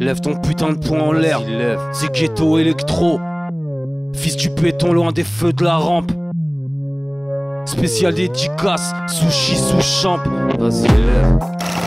Lève ton putain de poing en l'air. C'est ghetto électro. Fils du béton loin des feux de la rampe. Spécial dédicace, sushi sous champ. Vas-y, lève.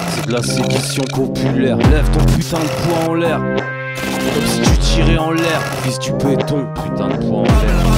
C'est de la sédition populaire. Lève ton putain de poing en l'air. Comme si tu tirais en l'air. Fils du béton, putain de poing en l'air.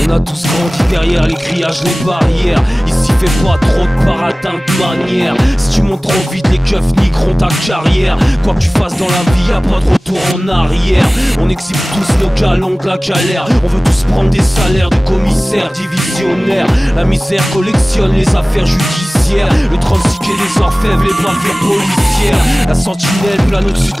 On a tous grandi derrière les grillages, les barrières. Ici fait pas trop de paradins de manière. Si tu montes trop vite, les keufs niqueront ta carrière. Quoi que tu fasses dans la vie, y'a pas de retour en arrière. On exhibe tous nos galons de la galère. On veut tous prendre des salaires de commissaires divisionnaires. La misère collectionne les affaires judiciaires. Le transiqué des orfèvres, les bavures policières. La sentinelle plane au-dessus de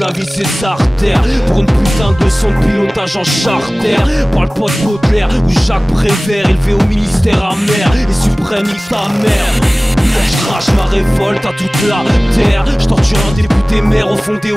la vie, ses artères. Pour une putain de son pilotage en charter. Parle pas de Baudelaire ou Jacques Prévert, élevé au ministère amer et suprême ta mère. Je crache ma révolte à toute la terre. Je torture un député maire au fond des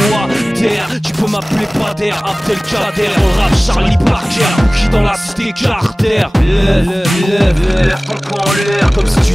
terre Tu peux m'appeler Pader, Abdelkader, on rap Charlie Parker, qui dans la cité Carter. Lève, lève, lève ton en l'air, comme si tu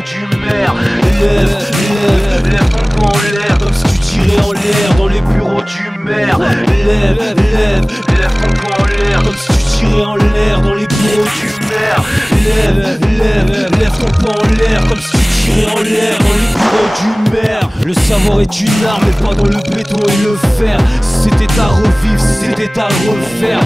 Lève, lève, lève ton poing en l'air, comme si tu tirais en l'air dans les bureaux du maire. Lève, lève, lève ton poing en l'air, comme si tu tirais en l'air dans les bureaux du maire. Lève, lève, lève ton poing en l'air, comme si tu tirais en l'air dans les bureaux du maire. Le savoir est une arme, mais pas dans le béton et le fer. C'était à revivre, c'était à refaire.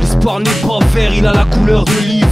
L'espoir n'est pas vert, il a la couleur de l'hiver.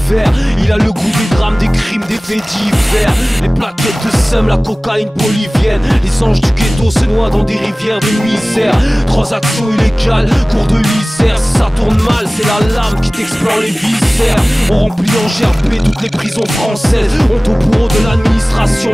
Il a le goût des drames, des crimes, des faits divers. Les plaquettes de sème, la cocaïne bolivienne. Les anges du ghetto se noient dans des rivières de misère. Trois actions illégales, cours de l'Isère. Si ça tourne mal, c'est la lame qui t'explore les viscères. On remplit en gerbe toutes les prisons françaises. On au bourreau de l'administration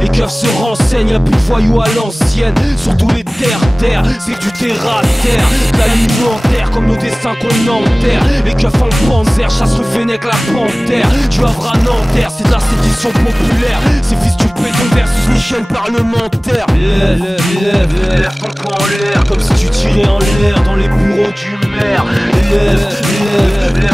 Les keufs se renseignent, y'a plus de voyous à l'ancienne. Surtout les terres-terres, c'est du terre à terre. L'alimentaire comme nos destins qu'on enterre. Les keufs en panzer, chasse le fennec, la panthère. Tu avras Nanterre, c'est de la sédition populaire. C'est fils du béton versus chaîne parlementaire. Lève, lève, lève ton poing en l'air, comme si tu tirais en l'air dans les bureaux du maire. Lève,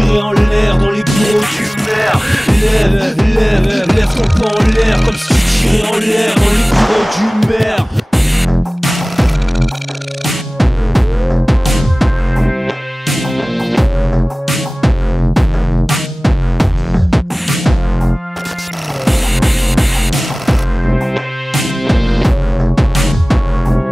tirais en l'air dans les bureaux du maire. Lève, lève, lève ton poing en l'air, comme si tu tirais en l'air dans les bureaux du maire.